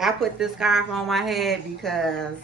I put this scarf on my head because,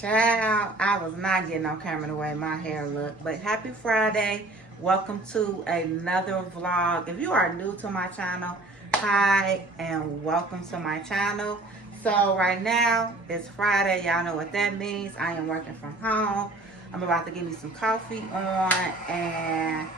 child, I was not getting on camera the way my hair looked. But happy Friday. Welcome to another vlog. If you are new to my channel, hi and welcome to my channel. So right now, it's Friday. Y'all know what that means. I am working from home. I'm about to give me some coffee on and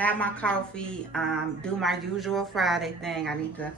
have my coffee, um, do my usual Friday thing. I need to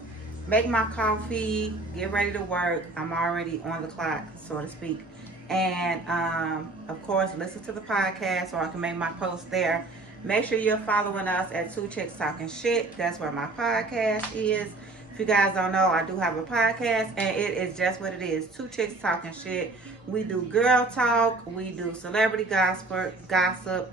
make my coffee, get ready to work. I'm already on the clock, so to speak. And um, of course, listen to the podcast so I can make my post there. Make sure you're following us at Two Chicks Talking Shit. That's where my podcast is. If you guys don't know, I do have a podcast, and it is just what it is Two Chicks Talking Shit. We do girl talk, we do celebrity gossip, gossip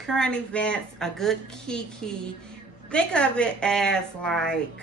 current events, a good kiki. Think of it as like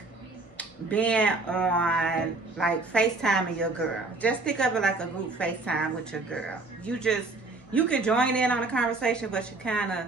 being on like FaceTime your girl. Just think of it like a group FaceTime with your girl. You just you can join in on the conversation, but you kind of,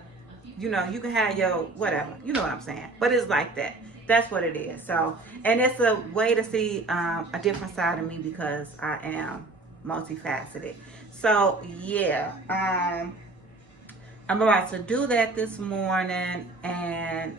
you know, you can have your whatever. You know what I'm saying? But it's like that. That's what it is. So, and it's a way to see um, a different side of me because I am multifaceted. So yeah. Um, I'm about to do that this morning and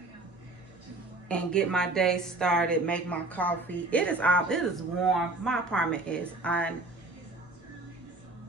and get my day started, make my coffee. It is um, it is warm. My apartment is on.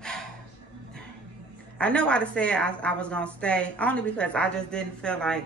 I know I'd said I, I was gonna stay only because I just didn't feel like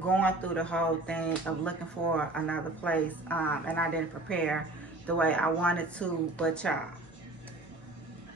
going through the whole thing of looking for another place, um, and I didn't prepare the way I wanted to. But y'all,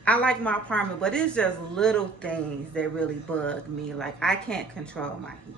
I like my apartment, but it's just little things that really bug me. Like I can't control my heat.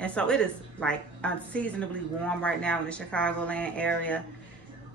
And so it is like unseasonably warm right now in the Chicagoland area.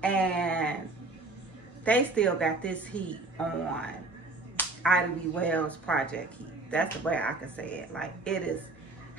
And they still got this heat on Ida B. Wells project heat. That's the way I can say it. Like it is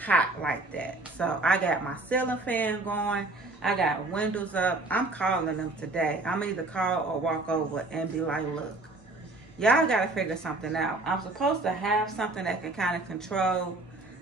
hot like that. So I got my ceiling fan going. I got windows up. I'm calling them today. I'm either call or walk over and be like, look, y'all got to figure something out. I'm supposed to have something that can kind of control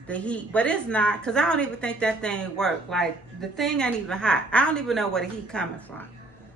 the heat, but it's not because I don't even think that thing worked. Like the thing ain't even hot. I don't even know where the heat coming from.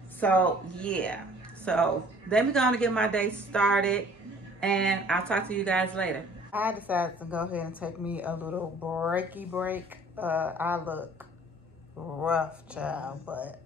So yeah. So let me go on get my day started, and I'll talk to you guys later. I decided to go ahead and take me a little breaky break. Uh, I look rough, child, but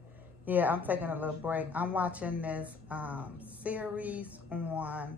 yeah, I'm taking a little break. I'm watching this um, series on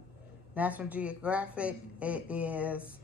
National Geographic. It is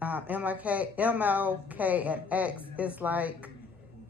um, MLK, MLK and X is like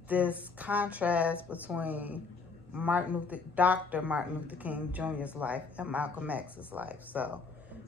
this contrast between Martin Luther, Dr. Martin Luther King Jr.'s life and Malcolm X's life. So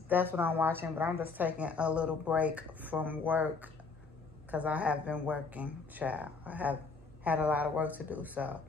that's what I'm watching, but I'm just taking a little break from work because I have been working, child. I have had a lot of work to do, so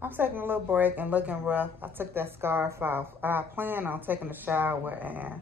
I'm taking a little break and looking rough. I took that scarf off. I plan on taking a shower and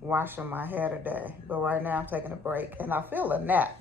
washing my hair today. But right now I'm taking a break and I feel a nap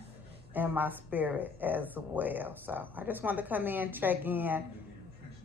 in my spirit as well. So I just wanted to come in, check in,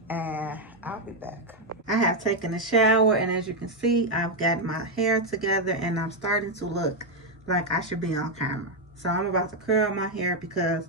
and I'll be back. I have taken a shower and as you can see, I've got my hair together and I'm starting to look like I should be on camera. So I'm about to curl my hair because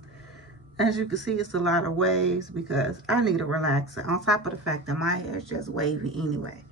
as you can see, it's a lot of waves because I need a relaxer. On top of the fact that my hair is just wavy anyway.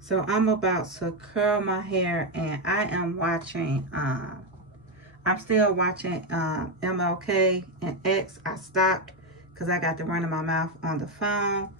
So I'm about to curl my hair and I am watching, um, I'm still watching um, MLK and X. I stopped because I got the run of my mouth on the phone.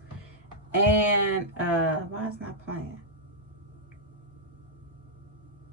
And, uh, why is not playing?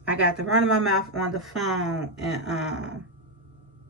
I got the run of my mouth on the phone and, um,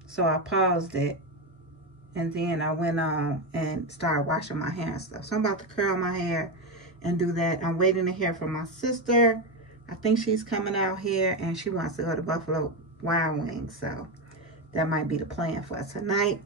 so I paused it and then I went on and started washing my hair and stuff. So I'm about to curl my hair and do that. I'm waiting to hear from my sister. I think she's coming out here and she wants to go to Buffalo Wild Wings. So that might be the plan for us tonight.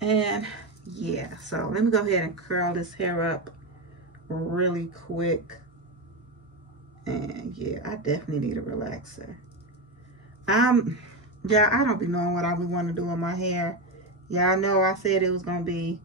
And yeah, so let me go ahead and curl this hair up really quick. And yeah, I definitely need a relaxer. Um, yeah, I don't be knowing what I be want to do with my hair. Y'all know I said it was going to be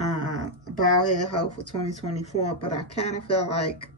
uh, bald head hoe for 2024, but I kind of feel like,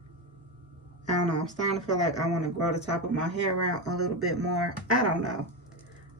I don't know, I'm starting to feel like I want to grow the top of my hair out a little bit more. I don't know.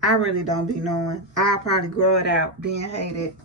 I really don't be knowing. I'll probably grow it out, being hated.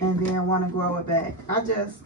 and then want to grow it back. I just,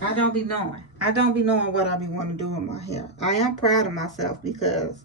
I don't be knowing. I don't be knowing what I be want to do with my hair. I am proud of myself because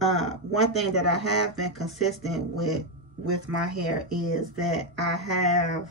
uh, one thing that I have been consistent with with my hair is that I have,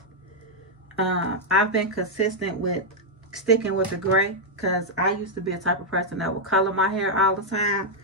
uh, I've been consistent with sticking with the gray because I used to be a type of person that would color my hair all the time.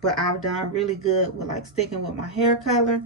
But I've done really good with like sticking with my hair color.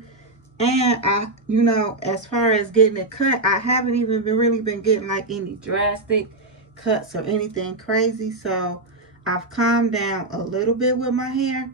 And I, you know, as far as getting it cut, I haven't even been really been getting like any drastic cuts or anything crazy. So I've calmed down a little bit with my hair.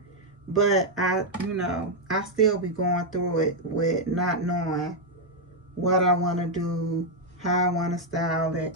But I, you know, I still be going through it with not knowing what I want to do, how I want to style it,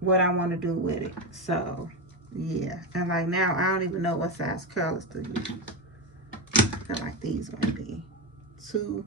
what I want to do with it. So, yeah. And like now, I don't even know what size curlers to use. I like these might be too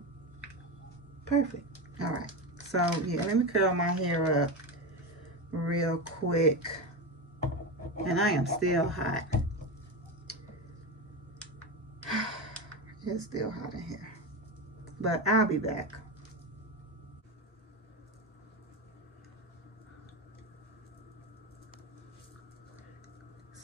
perfect. All right. So, yeah, let me curl my hair up real quick. And I am still hot. It's still hot in here. But I'll be back.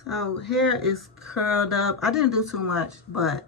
So hair is curled up. I didn't do too much, but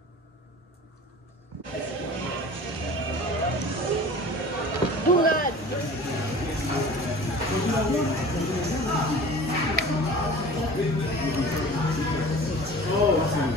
oh,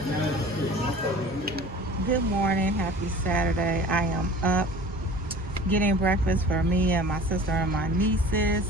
Good morning, happy Saturday. I am up getting breakfast for me and my sister and my nieces.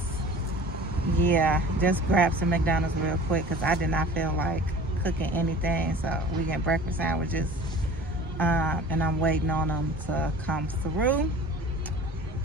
Yeah just grab some mcdonald's real quick because i did not feel like cooking anything. So we get breakfast sandwiches um, and i'm waiting on them to come through.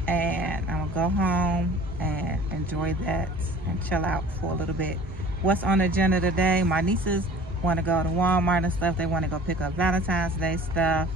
And i'm gonna go home and enjoy that and chill out for a little bit. What's on the agenda today? My nieces want to go to walmart and stuff they want to go pick up valentine's day stuff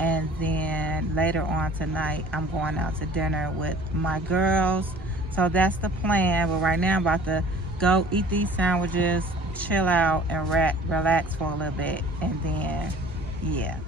and then later on tonight i'm going out to dinner with my girls so that's the plan. But right now I'm about to go eat these sandwiches, chill out, and relax for a little bit. And then, yeah.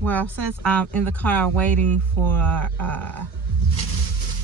Well, since I'm in the car waiting for, uh,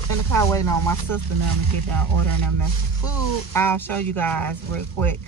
in the car waiting on my sister now to get down ordering them food, I'll show you guys real quick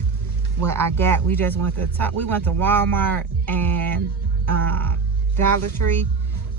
what I got. We just went to top, we went to Walmart and um, Dollar Tree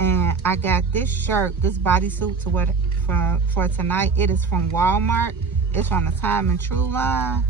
and I got this shirt, this bodysuit to wear for, for tonight. It is from Walmart. It's from the Time and Tru line.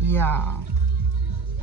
Y'all.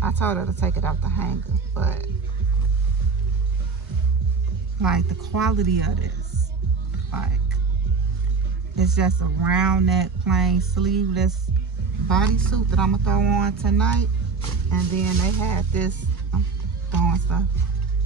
I told her to take it off the hanger, but like the quality of this, like it's just a round neck, plain sleeveless bodysuit that I'm gonna throw on tonight. And then they had this, I'm throwing stuff.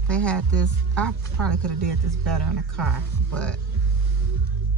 They had this, I probably could have did this better in the car, but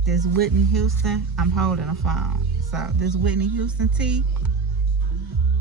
this Whitney Houston. I'm holding a phone. So this Whitney Houston tee.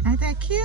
Ain't that cute?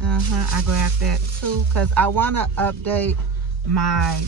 Uh-huh. I grabbed that too because I want to update my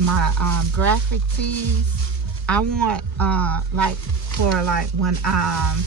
my um, graphic tees. I want uh like for like when I'm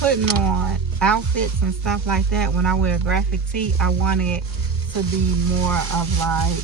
putting on outfits and stuff like that when I wear graphic tee I want it to be more of like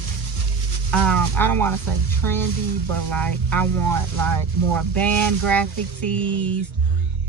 um, I don't want to say trendy, but like I want like more band graphic tees,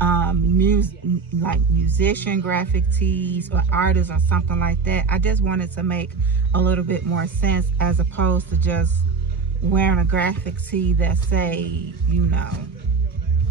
um, music, like musician graphic tees or artists or something like that. I just wanted to make a little bit more sense as opposed to just wearing a graphic tee that say, you know,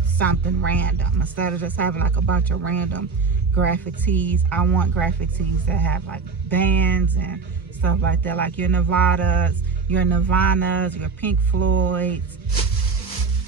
something random. Instead of just having like a bunch of random graphic tees, I want graphic tees that have like bands and stuff like that, like your Nevadas, your Nirvanas, your Pink Floyds,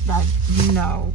like, you know,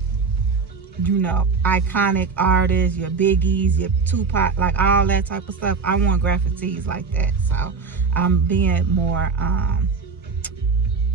you know, iconic artists, your Biggies, your Tupac, like all that type of stuff. I want graphic tees like that. So I'm being more, um,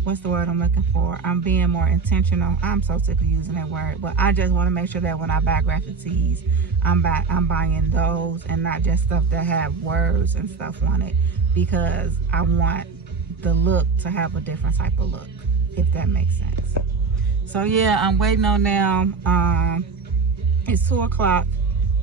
what's the word I'm looking for? I'm being more intentional. I'm so sick of using that word, but I just want to make sure that when I buy graphic tees, I'm buy, I'm buying those and not just stuff that have words and stuff on it because I want the look to have a different type of look, if that makes sense. So yeah, I'm waiting on now. Um, it's two o'clock.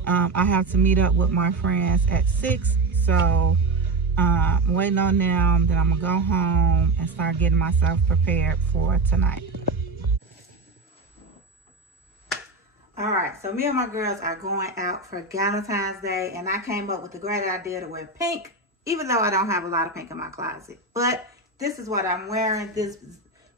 Um, I have to meet up with my friends at six. So Uh, I'm waiting on them. Then I'm gonna go home and start getting myself prepared for tonight. All right, so me and my girls are going out for Valentine's Day, and I came up with a great idea to wear pink, even though I don't have a lot of pink in my closet. But this is what I'm wearing. This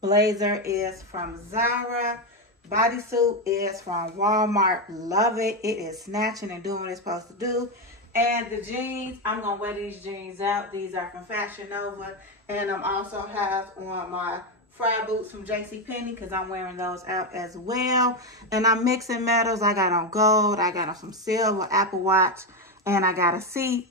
blazer is from Zara. Bodysuit is from Walmart. Love it. It is snatching and doing what it's supposed to do. And the jeans, I'm going to wear these jeans out. These are from Fashion Nova. And I'm also have on my Frye boots from JCPenney because I'm wearing those out as well. And I'm mixing metals. I got on gold. I got on some silver, Apple Watch. And I got a C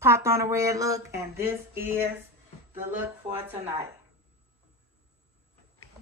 popped on a red look. And this is the look for tonight.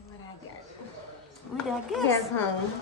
What I got? We got gifts. Yes, home.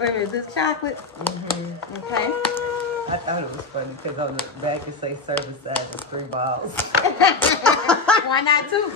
Wait a minute, this chocolate? Mm-hmm. Okay. I thought it was funny because on the back it say service size is three balls. Why not two?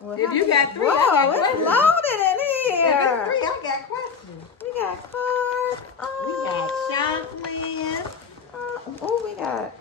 Well, If you got three, Whoa, I got it's questions. loaded in If here. it's three, I got questions. We got cards. We got Oh. chocolate. Uh, oh, we got.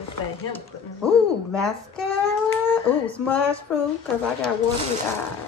It's that hemp. uh, Ooh, mascara. Ooh, smudge proof because I got watery eyes.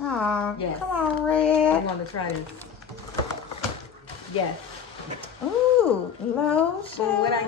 Aw, Yes. come on, Red. I want to try this. Yes. Ooh, So lotion. what I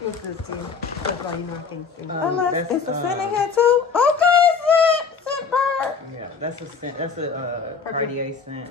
what's this to you? First of all, you know I can't see. Oh, Um, look, it's a scent in here too. Okay, scent, Scentbird. Yeah, that's a scent. That's a uh, Cartier scent.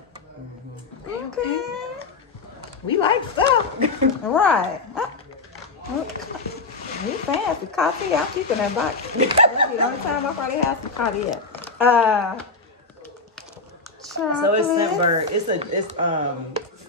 Mhm. Okay. We like stuff. Right. Uh, You fancy. coffee. I'm keeping that box. That's the only time I probably have some Cartier. Uh, chocolate. So it's Scentbird. It's a. It's um.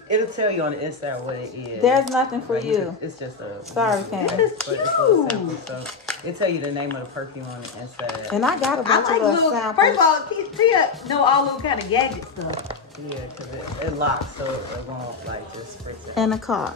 It'll tell you on the inside what it is. There's nothing for Like, it's you. just- It's just a. Sorry, Pam. But it's a sample, so it tell you the name of the perfume on the inside. And I got a I bunch like of little little. samples. First of all, Tia know all little kind of gadget stuff. Yeah, because it, it locks, so it won't like just spritz it. and a card.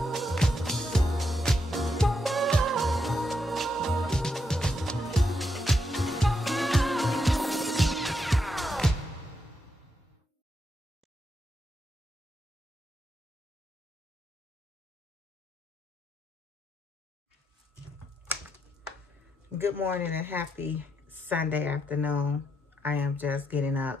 Good morning and happy Sunday afternoon. I am just getting up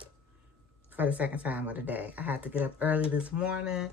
for the second time of the day. I had to get up early this morning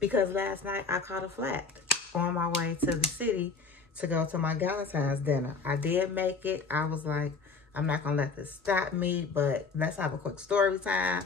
because last night I caught a flat on my way to the city to go to my Valentine's dinner. I did make it. I was like, I'm not gonna let this stop me, but let's have a quick story time.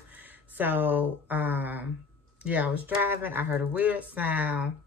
So, um, yeah, I was driving. I heard a weird sound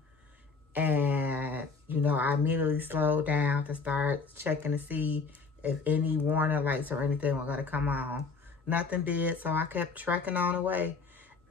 and you know i immediately slowed down to start checking to see if any warning lights or anything were going to come on. Nothing did so i kept trekking on away.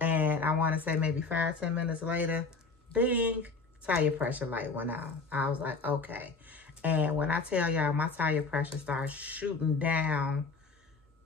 And i want to say maybe five ten minutes later bing tire pressure light went on. I was like okay. And when i tell y'all my tire pressure started shooting down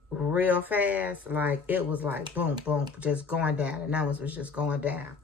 real fast. Like it was like boom boom just going down. The numbers was just going down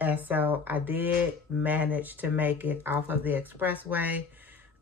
and so I did manage to make it off of the expressway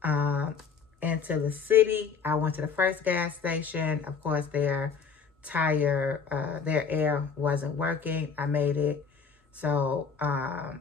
um, into the city. I went to the first gas station. Of course, their tire, uh, their air wasn't working. I made it. So um,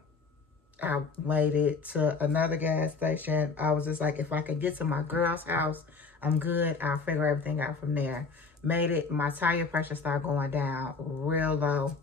I made it to another gas station. I was just like, if I could get to my girl's house, I'm good. I'll figure everything out from there. Made it. My tire pressure started going down real low.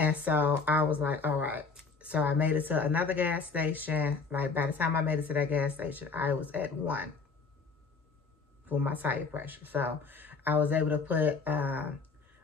And so I was like, all right. So I made it to another gas station. Like by the time I made it to that gas station, I was at one for my tire pressure. So I was able to put um,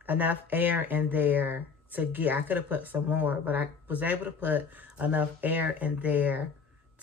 enough air in there to get, I could have put some more, but I was able to put enough air in there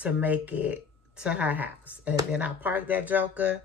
to make it to her house. And then I parked that joker.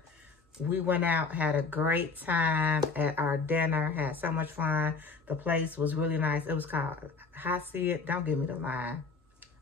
We went out, had a great time at our dinner, had so much fun. The place was really nice. It was called Haciat. Don't give me the line.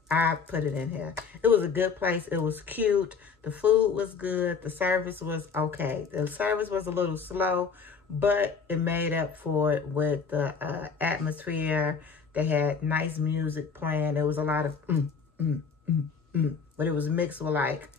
I put it in here. It was a good place. It was cute. The food was good. The service was okay. The service was a little slow, but it made up for it with the uh, atmosphere. They had nice music playing. There was a lot of mm, mm, mm, mm, but it was mixed with like,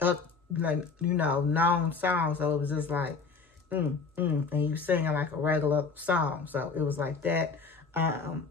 uh, like you know, known songs. So it was just like, mm, mm, and you singing like a regular song. So it was like that. Um,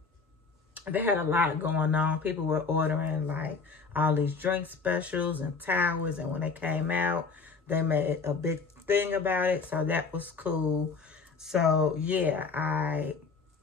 they had a lot going on. People were ordering like all these drink specials and towers, and when they came out, they made a big thing about it. So that was cool. So yeah, I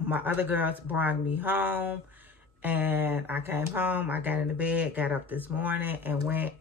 my other girls brought me home and I came home. I got into bed, got up this morning and went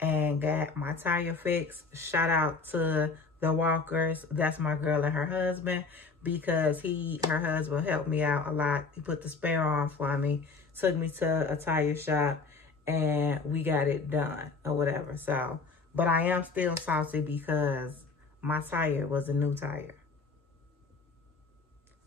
and got my tire fixed. Shout out to the Walkers. That's my girl and her husband because he, her husband helped me out a lot. He put the spare on for me, took me to a tire shop and we got it done or whatever. So, but I am still saucy because my tire was a new tire.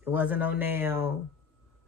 It wasn't no nail.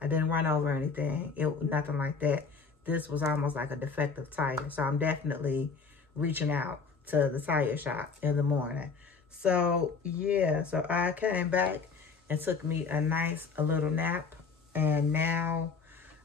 I didn't run over anything. It nothing like that. This was almost like a defective tire. So I'm definitely reaching out to the tire shop in the morning. So yeah, so I came back and took me a nice a little nap. And now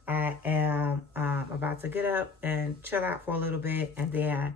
I am um, about to get up and chill out for a little bit and then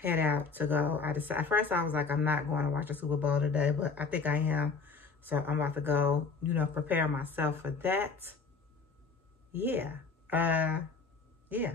head out to go. I decided, first I was like, I'm not going to watch the Super Bowl today, but I think I am. So I'm about to go, you know, prepare myself for that. Yeah. Uh, yeah.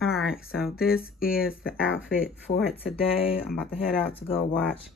All right, so this is the outfit for today. I'm about to head out to go watch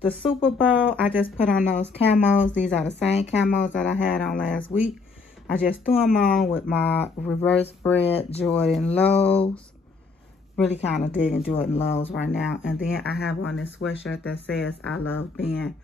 the Super Bowl. I just put on those camos. These are the same camos that I had on last week. I just threw them on with my reverse bred Jordan Lows really kind of digging Jordan Lows right now. And then I have on this sweatshirt that says, I love being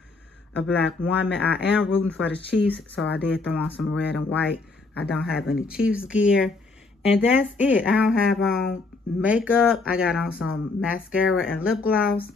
a black woman. I am rooting for the Chiefs, so I did throw on some red and white. I don't have any Chiefs gear. And that's it. I don't have on makeup. I got on some mascara and lip gloss.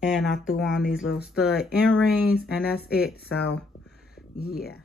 And I threw on these little stud earrings. And that's it. So, yeah.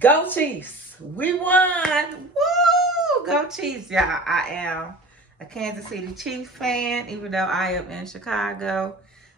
Go Chiefs. We won. Woo! Go Chiefs, y'all. I am a Kansas City Chiefs fan, even though I am in Chicago.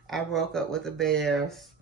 I broke up with the Bears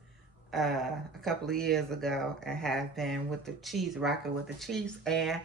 uh, a couple of years ago and have been with the Chiefs, rocking with the Chiefs. And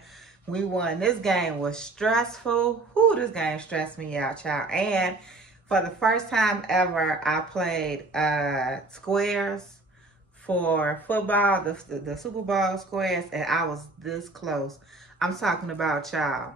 we won. This game was stressful. Whoo, this game stressed me out, child. And for the first time ever, I played uh, squares for football, the, the, Super Bowl squares, and I was this close. I'm talking about, child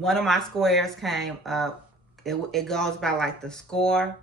one of my squares came up. It, it goes by like the score.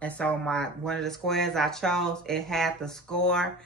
And so my one of the squares I chose, it had the score.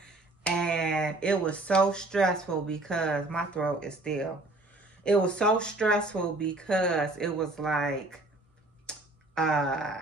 And it was so stressful because my throat is still. It was so stressful because it was like uh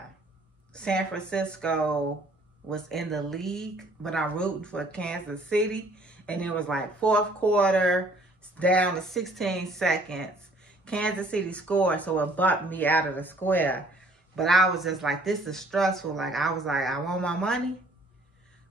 San Francisco was in the league, but I'm rooting for Kansas City. And it was like fourth quarter, down to 16 seconds Kansas City scored, so it bumped me out of the square. But I was just like, this is stressful. Like, I was like, I want my money,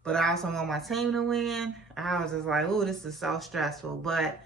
but I also want my team to win. I was just like, oh, this is so stressful. But,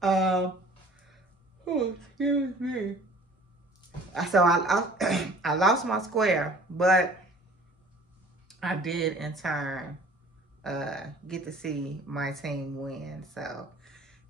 um, oh, excuse me. So I, I, I lost my square, but I did in turn uh, get to see my team win. So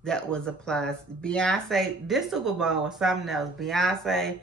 that was a plus. Beyonce, this Super Bowl was something else. Beyonce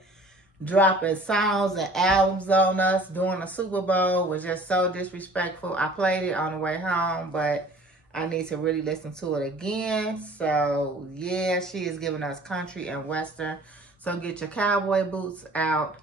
dropping songs and albums on us during the Super Bowl was just so disrespectful. I played it on the way home, but I need to really listen to it again. So, yeah, she is giving us country and western. So, get your cowboy boots out.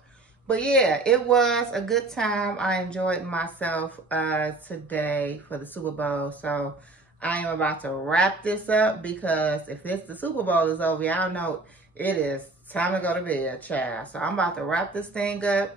But yeah, it was a good time. I enjoyed myself uh, today for the Super Bowl. So, I am about to wrap this up because if this the Super Bowl is over, y'all know it is time to go to bed, child. So I'm about to wrap this thing up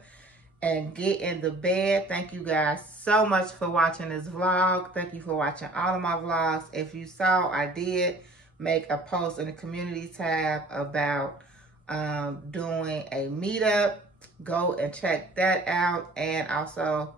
and get in the bed. Thank you guys so much for watching this vlog. Thank you for watching all of my vlogs. If you saw, I did make a post in the community tab about um, doing a meetup. Go and check that out. And also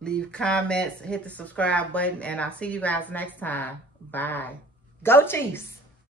leave comments, hit the subscribe button, and I'll see you guys next time. Bye. Go Chiefs!